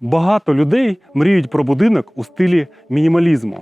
Багато людей мріють про будинок у стилі мінімалізму.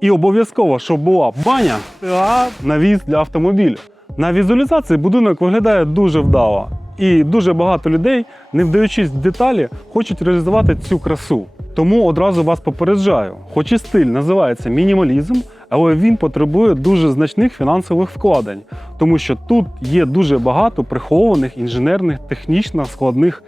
І обов'язково, щоб була баня та навіс для автомобіля. На візуалізації будинок виглядає дуже вдало. І дуже багато людей, не вдаючись в деталі, хочуть реалізувати цю красу. Тому одразу вас попереджаю, хоч і стиль називається мінімалізм, але він потребує дуже значних фінансових вкладень, тому що тут є дуже багато прихованих інженерних технічно складних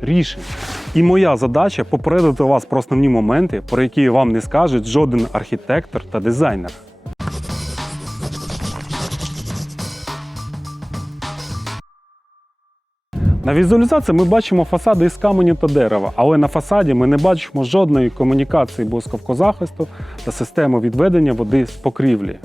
рішень. І моя задача попередити вас про основні моменти, про які вам не скажуть жоден архітектор та дизайнер. На візуалізації ми бачимо фасади із каменю та дерева, але на фасаді ми не бачимо жодної комунікації блискавкозахисту та системи відведення води з покрівлі.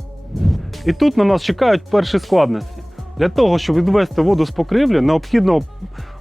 І тут на нас чекають перші складності. Для того, щоб відвести воду з покрівлі, необхідно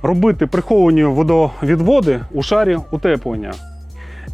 робити приховані водовідводи у шарі утеплення.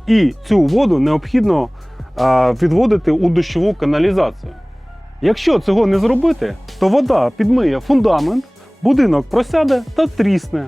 І цю воду необхідно відводити у дощову каналізацію. Якщо цього не зробити, то вода підмиє фундамент, будинок просяде та трісне.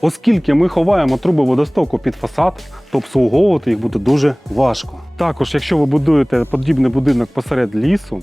Оскільки ми ховаємо труби водостоку під фасад, то обслуговувати їх буде дуже важко. Також, якщо ви будуєте подібний будинок посеред лісу,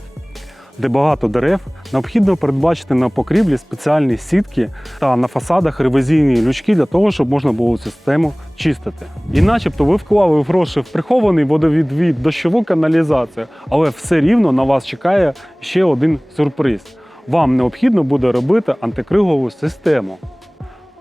де багато дерев, необхідно передбачити на покрівлі спеціальні сітки та на фасадах ревізійні лючки для того, щоб можна було систему чистити. І начебто ви вклали гроші в прихований водовідвід дощову каналізацію, але все рівно на вас чекає ще один сюрприз. Вам необхідно буде робити антикригову систему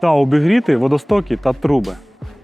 та обігріти водостоки та труби.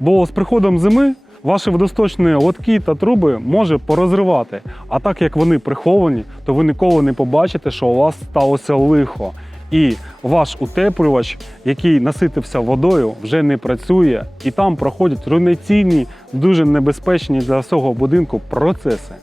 Бо з приходом зими ваші водосточні лотки та труби може порозривати. А так як вони приховані, то ви ніколи не побачите, що у вас сталося лихо. І ваш утеплювач, який наситився водою, вже не працює, і там проходять руйнаційні, дуже небезпечні для всього будинку процеси.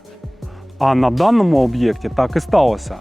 А на даному об'єкті так і сталося.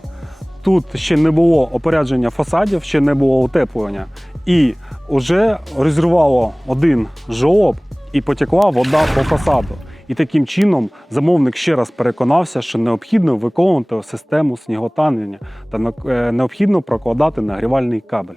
Тут ще не було опорядження фасадів, ще не було утеплення. І вже розірвало один жолоб і потекла вода по фасаду. І таким чином замовник ще раз переконався, що необхідно виконувати систему сніготанення та е, необхідно прокладати нагрівальний кабель.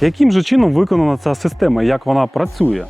Яким же чином виконана ця система, як вона працює?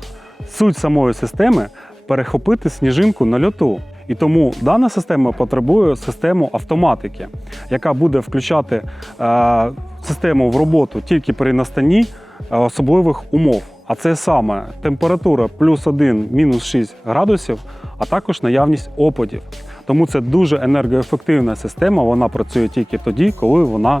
Суть самої системи перехопити сніжинку на льоту. І тому дана система потребує систему автоматики, яка буде включати е, систему в роботу тільки при настанні е, особливих умов. А це саме температура плюс 1, мінус 6 градусів, а також наявність опадів. Тому це дуже енергоефективна система. Вона працює тільки тоді, коли вона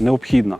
необхідна.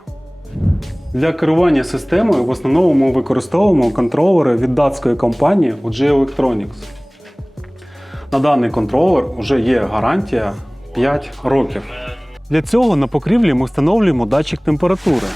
Для керування системою в основному ми використовуємо контролери від датської компанії UG Electronics. На даний контролер вже є гарантія 5 років. Для цього на покрівлі ми встановлюємо датчик температури.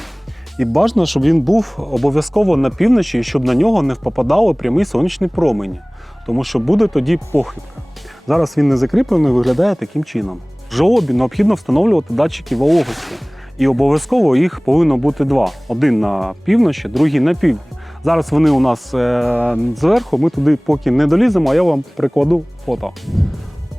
І бажано, щоб він був обов'язково на півночі, щоб на нього не впопадало прямі сонячні промені, тому що буде тоді похибка. Зараз він не закріплений, виглядає таким чином. В жолобі необхідно встановлювати датчики вологості. І обов'язково їх повинно бути два: один на півночі, другий на півдні. Зараз вони у нас е, зверху, ми туди поки не доліземо, а я вам прикладу фото.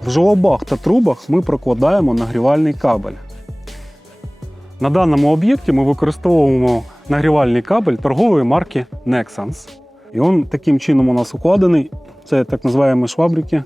В жолобах та трубах ми прокладаємо нагрівальний кабель. На даному об'єкті ми використовуємо нагрівальний кабель торгової марки Nexans. І він таким чином у нас укладений. Це так називаємо швабрики,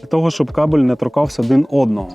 для того, щоб кабель не торкався один одного.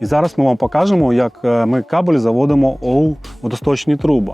І зараз ми вам покажемо, як е, ми кабель заводимо у водосточні труби.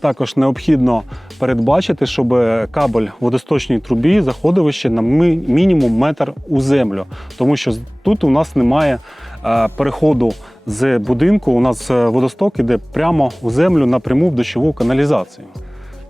Також необхідно передбачити, щоб кабель в водосточній трубі заходив ще на мінімум метр у землю, тому що тут у нас немає е, переходу з будинку. У нас е, водосток іде прямо у землю напряму в дощову каналізацію.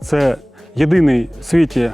Це єдиний в світі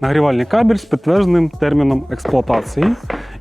нагрівальний кабель з підтвердженим терміном експлуатації.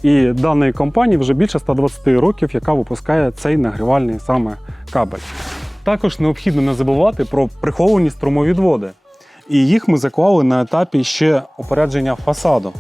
І даної компанії вже більше 120 років, яка випускає цей нагрівальний саме кабель. Також необхідно не забувати про приховані струмовідводи. І їх ми заклали на етапі ще опорядження фасаду.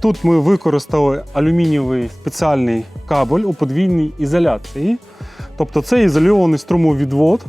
Тут ми використали алюмінієвий спеціальний кабель у подвійній ізоляції. Тобто це ізольований струмовідвод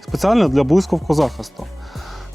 спеціально для блискавкозахисту.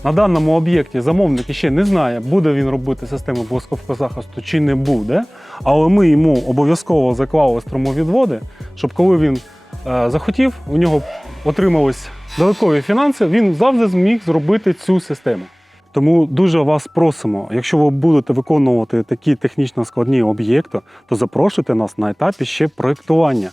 На даному об'єкті замовник ще не знає, буде він робити систему блискавкозахисту чи не буде. Але ми йому обов'язково заклали струмовідводи, щоб коли він е, захотів, у нього отримались додаткові фінанси, він завжди зміг зробити цю систему. Тому дуже вас просимо, якщо ви будете виконувати такі технічно складні об'єкти, то запрошуйте нас на етапі ще проєктування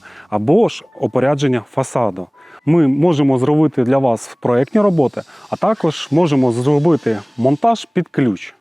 або ж опорядження фасаду. Ми можемо зробити для вас проєктні роботи, а також можемо зробити монтаж під ключ.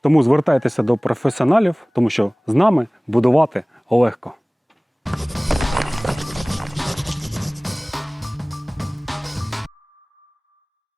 Тому звертайтеся до професіоналів, тому що з нами будувати легко.